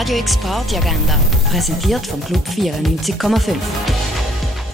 Radio X Party Agenda, präsentiert vom Club 94,5.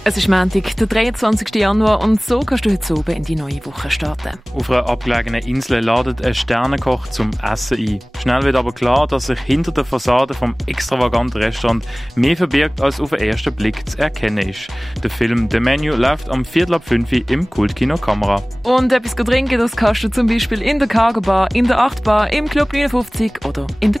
Es ist Montag, der 23. Januar und so kannst du heute oben in die neue Woche starten. Auf einer abgelegenen Insel ladet ein Sternenkoch zum Essen ein. Schnell wird aber klar, dass sich hinter der Fassade vom extravaganten Restaurant mehr verbirgt, als auf den ersten Blick zu erkennen ist. Der Film The Menu läuft am Viertel ab 5 Uhr im Kultkino Kamera. Und etwas trinken, das kannst du zum Beispiel in der Cargo Bar, in der 8 Bar, im Club 59 oder in der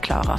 Clara.